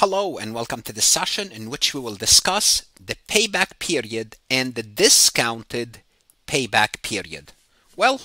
Hello and welcome to this session in which we will discuss the payback period and the discounted payback period. Well,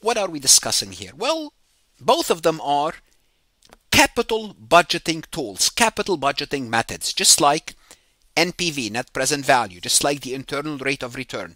what are we discussing here? Well, both of them are capital budgeting tools, capital budgeting methods, just like NPV, net present value, just like the internal rate of return.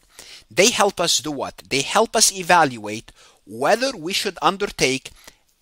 They help us do what? They help us evaluate whether we should undertake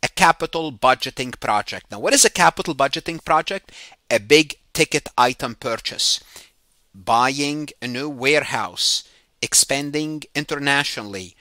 a capital budgeting project. Now, what is a capital budgeting project? A big ticket item purchase, buying a new warehouse, expanding internationally,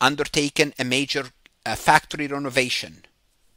undertaking a major uh, factory renovation.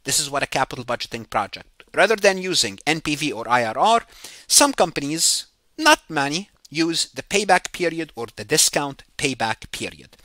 This is what a capital budgeting project. Rather than using NPV or IRR, some companies, not many, use the payback period or the discount payback period.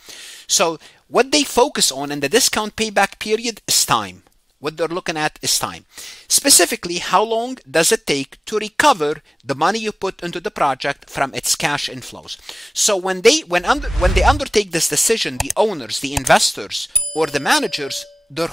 So what they focus on in the discount payback period is time. What they're looking at is time. Specifically, how long does it take to recover the money you put into the project from its cash inflows? So when they when under when they undertake this decision, the owners, the investors, or the managers, their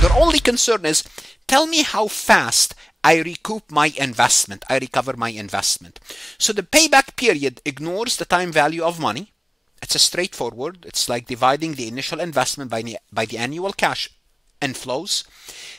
their only concern is tell me how fast I recoup my investment, I recover my investment. So the payback period ignores the time value of money. It's a straightforward. It's like dividing the initial investment by by the annual cash inflows.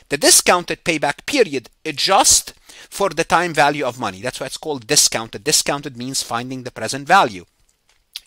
The discounted payback period adjusts for the time value of money. That's why it's called discounted. Discounted means finding the present value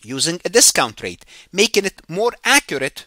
using a discount rate, making it more accurate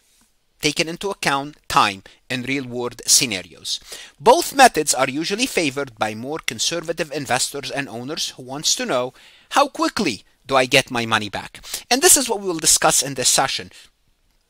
taking into account time in real world scenarios. Both methods are usually favored by more conservative investors and owners who wants to know how quickly do I get my money back. And this is what we will discuss in this session.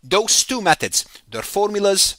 Those two methods, their formulas,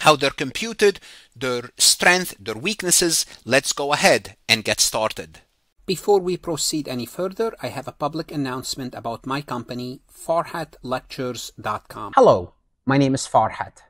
how they're computed, their strength, their weaknesses. Let's go ahead and get started. Before we proceed any further, I have a public announcement about my company, farhatlectures.com. Hello, my name is Farhat.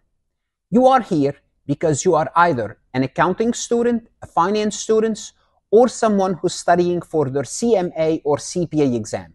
You are here because you are either an accounting student, a finance student, or someone who's studying for their CMA or CPA exam.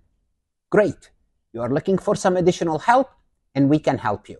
Great. You are looking for some additional help, and we can help you.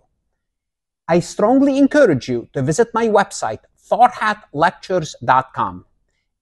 I strongly encourage you to visit my website, farhatlectures.com.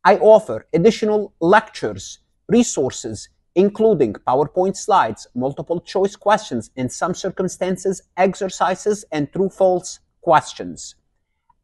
I offer additional lectures, resources, including PowerPoint slides, multiple choice questions, in some circumstances, exercises, and true-false questions.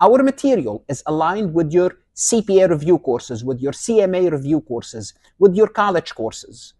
Our material is aligned with your CPA review courses, with your CMA review courses, with your college courses.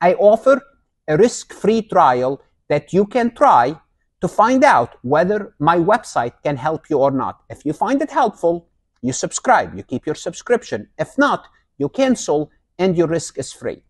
I offer a risk-free trial that you can try to find out whether my website can help you or not. If you find it helpful, you subscribe, you keep your subscription. If not, you cancel and your risk is free.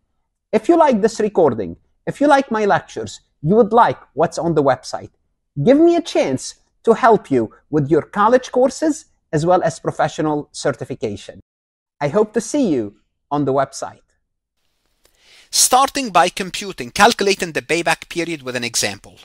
If you like this recording, if you like my lectures, you would like what's on the website, give me a chance to help you with your college courses as well as professional certification. I hope to see you on the website. Starting by computing, calculating the payback period with an example.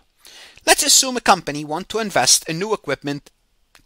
Let's assume a company want to invest in new equipment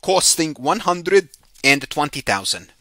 costing 120,000.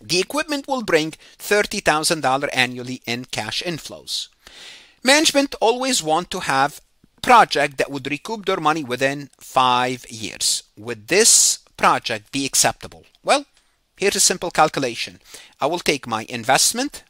The equipment will bring $30,000 annually in cash inflows. Management always want to have project that would recoup their money within 5 years. Would this project be acceptable? Well, here's a simple calculation. I will take my investment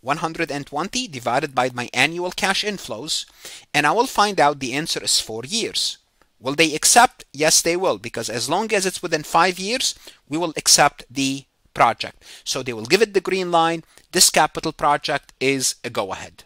120 divided by my annual cash inflows, and I will find out the answer is 4 years. Will they accept? Yes, they will, because as long as it's within 5 years, we will accept the project. So they will give it the green line. This capital project is a go-ahead.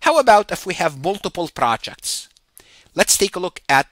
How about if we have multiple projects? Let's take a look at,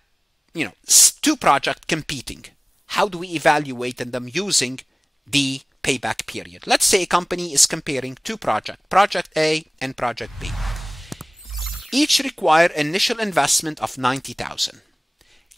you know, two projects competing. How do we evaluate them using the payback period. Let's say a company is comparing two projects, Project A and Project B. Each require initial investment of 90,000.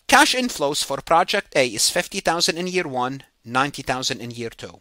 Cash inflows for Project A is 50,000 in year 1, 90,000 in year 2,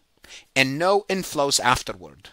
and no inflows afterward.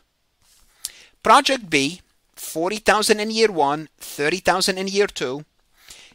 Project B, 40,000 in year 1, 30,000 in year 2,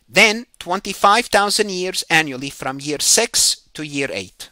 then 25,000 years annually from year 6 to year 8.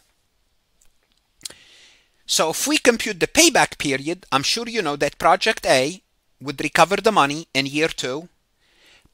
So if we compute the payback period, I'm sure you know that project A would recover the money in year two.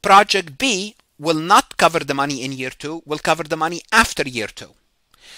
Project B will not cover the money in year two, will cover the money after year two.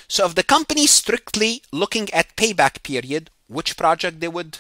So if the company is strictly looking at payback period, which project they would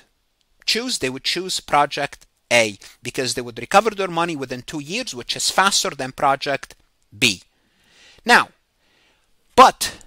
choose? They would choose project A because they would recover their money within two years, which is faster than project B. Now, but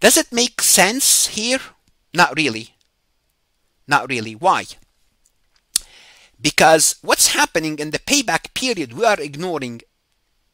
does it make sense here? Not really. Not really. Why? Because what's happening in the payback period, we are ignoring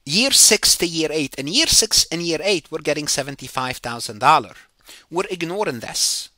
year six to year eight. In year six and year eight, we're getting $75,000. We're ignoring this.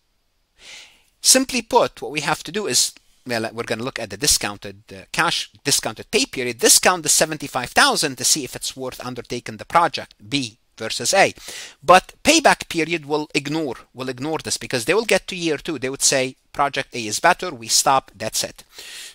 Simply put, what we have to do is, well, we're going to look at the discounted uh, cash, discounted pay period, discount the 75,000 to see if it's worth undertaking the project B versus A. But payback period will ignore, will ignore this because they will get to year two. They would say project A is better, we stop, that's it.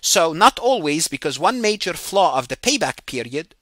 So not always because one major flaw of the payback period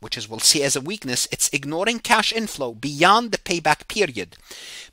which is we'll see as a weakness, it's ignoring cash inflow beyond the payback period.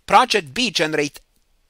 Project B generate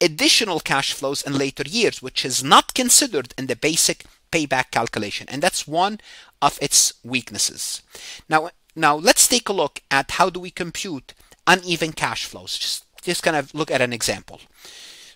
additional cash flows in later years, which is not considered in the basic payback calculation. And that's one of its weaknesses. Now, now let's take a look at how do we compute uneven cash flows. Just, just kind of look at an example.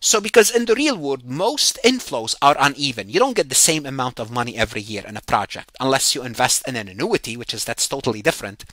So because in the real world, most inflows are uneven. You don't get the same amount of money every year in a project unless you invest in an annuity, which is that's totally different.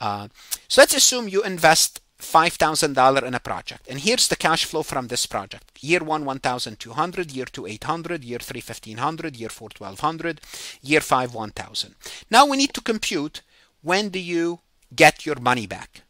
Uh, so let's assume you invest $5,000 in a project. And here's the cash flow from this project. Year 1, 1,200. Year 2, 800. Year 3, 1,500. Year 4, 1,200. Year 5, 1,000. Now we need to compute when do you get your money back?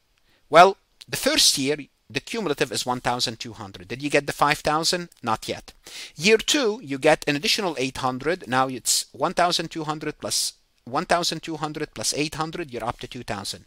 Well, the first year the cumulative is 1,200. Did you get the 5,000? Not yet. Year two, you get an additional 800. Now it's 1,200 plus 1,200 plus 800. You're up to 2,000.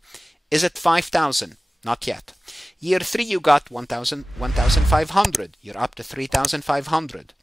Is it 5,000? Not yet. Year three, you got 1,000, 1,500. You're up to 3,500.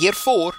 Year four,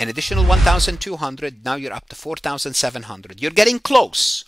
an additional 1,200. Now you're up to 4,700. You're getting close.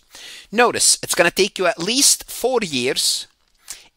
Notice it's going to take you at least four years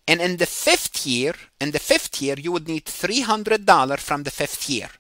and in the fifth year, in the fifth year, you would need $300 from the fifth year.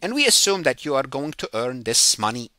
And we assume that you are going to earn this money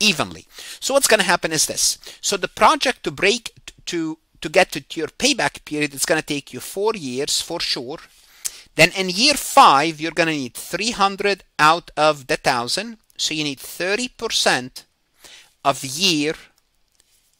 evenly. So what's going to happen is this. So the project to break to to get to your payback period, it's going to take you four years for sure. Then in year five, you're going to need 300 out of the thousand. So you need 30% of year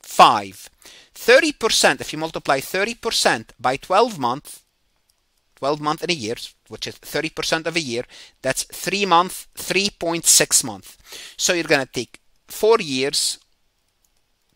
five. 30%, if you multiply 30% by 12 months, 12 months in a year, which is 30% of a year, that's 3 months, 3.6 months. So you're going to take 4 years,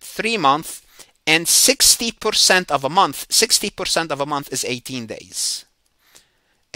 3 months, and 60% of a month, 60% of a month is 18 days.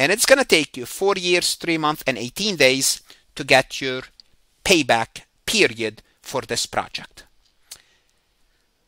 And it's going to take you 4 years, 3 months, and 18 days to get your payback period for this project.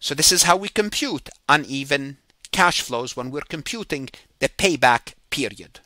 So this is how we compute uneven cash flows when we're computing the payback period.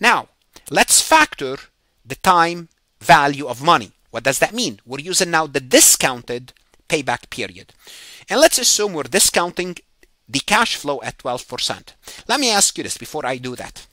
Now, let's factor the time value of money. What does that mean? We're using now the discounted payback period. And let's assume we're discounting the cash flow at 12%. Let me ask you this before I do that.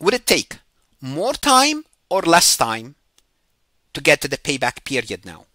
Would it take more time or less time to get to the payback period now?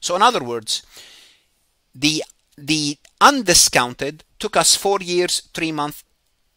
So in other words, the the undiscounted took us four years, three months,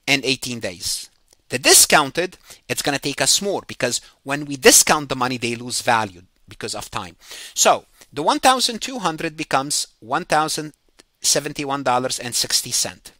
and 18 days. The discounted, it's going to take us more because when we discount the money, they lose value because of time. So the 1,200 becomes $1,071.60.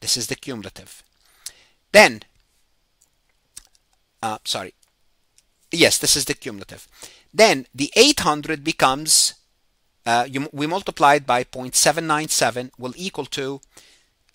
This is the cumulative. Then, uh, sorry, yes, this is the cumulative. Then the 800 becomes uh, you, we multiplied by 0.797 will equal to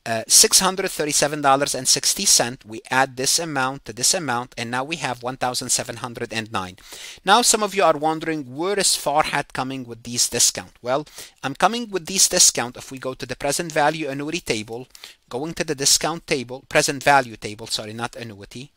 uh, $637.60. We add this amount to this amount, and now we have 1,709. Now, some of you are wondering, where is Farhat coming with these discount? Well, I'm coming with these discount if we go to the present value annuity table, going to the discount table, present value table, sorry, not annuity.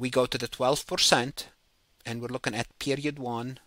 We go to the 12%, and we're looking at period 1,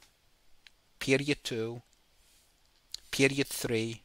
period 2, period 3,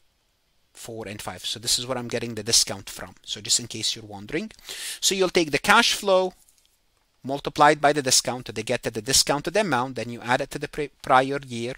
4, and 5. So this is where I'm getting the discount from. So just in case you're wondering. So you'll take the cash flow multiplied by the discount to get to the discounted amount. Then you add it to the prior year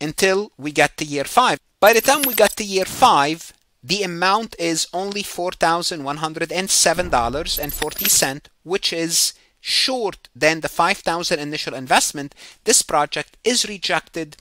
until we get to year 5. By the time we got to year 5, the amount is only $4,107.40, which is short than the 5000 initial investment, this project is rejected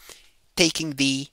taking the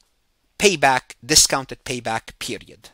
payback, discounted payback period.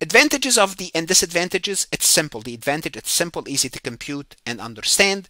Advantages of the and disadvantages, it's simple. The advantage, it's simple, easy to compute and understand.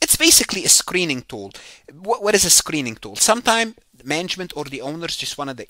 It's basically a screening tool. what, what is a screening tool? Sometimes management or the owners just want to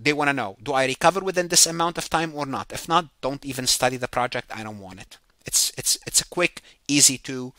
they want to know, do I recover within this amount of time or not? If not, don't even study the project. I don't want it. It's it's it's a quick, easy to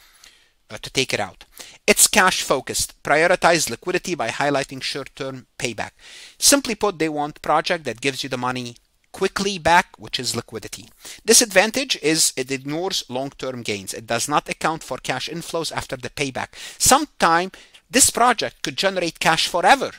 uh, to take it out. It's cash focused. Prioritize liquidity by highlighting short-term payback. Simply put, they want project that gives you the money quickly back, which is liquidity. Disadvantage is it ignores long-term gains. It does not account for cash inflows after the payback. Sometime this project could generate cash forever.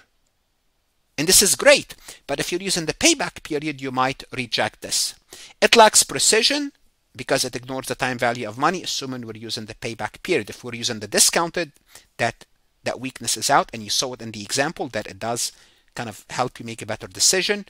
And this is great, but if you're using the payback period, you might reject this. It lacks precision because it ignores the time value of money, assuming we're using the payback period. If we're using the discounted, that that weakness is out, and you saw it in the example that it does kind of help you make a better decision.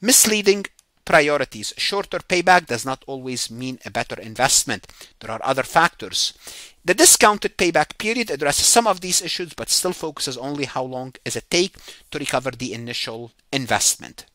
Misleading priorities. Shorter payback does not always mean a better investment. There are other factors. The discounted payback period addresses some of these issues, but still focuses only how long does it take to recover the initial investment.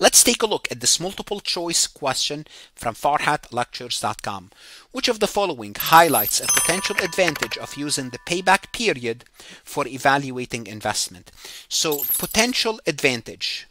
Let's take a look at this multiple choice question from farhatlectures.com. Which of the following highlights a potential advantage of using the payback period for evaluating investment? So potential advantage.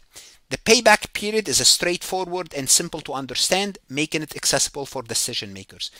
The payback period is a straightforward and simple to understand, making it accessible for decision makers.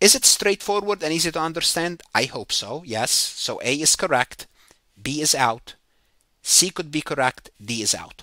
Is it straightforward and easy to understand? I hope so, yes. So A is correct, B is out, C could be correct, D is out.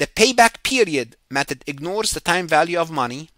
The payback period method ignores the time value of money,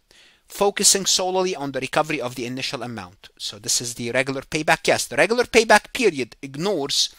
focusing solely on the recovery of the initial amount. So this is the regular payback. Yes, the regular payback period ignores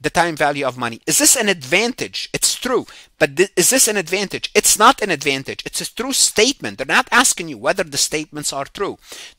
the time value of money. Is this an advantage? It's true. But th is this an advantage? It's not an advantage. It's a true statement. They're not asking you whether the statements are true.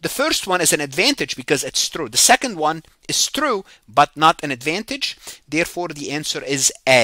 The first one is an advantage because it's true. The second one is true, but not an advantage. Therefore, the answer is A.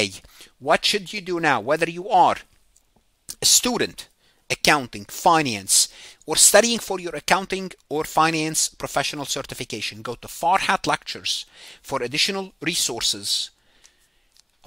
What should you do now? Whether you are a student, accounting, finance, or studying for your accounting or finance professional certification, go to Farhat Lectures for additional resources.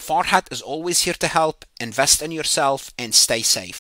Farhat is always here to help. Invest in yourself and stay safe.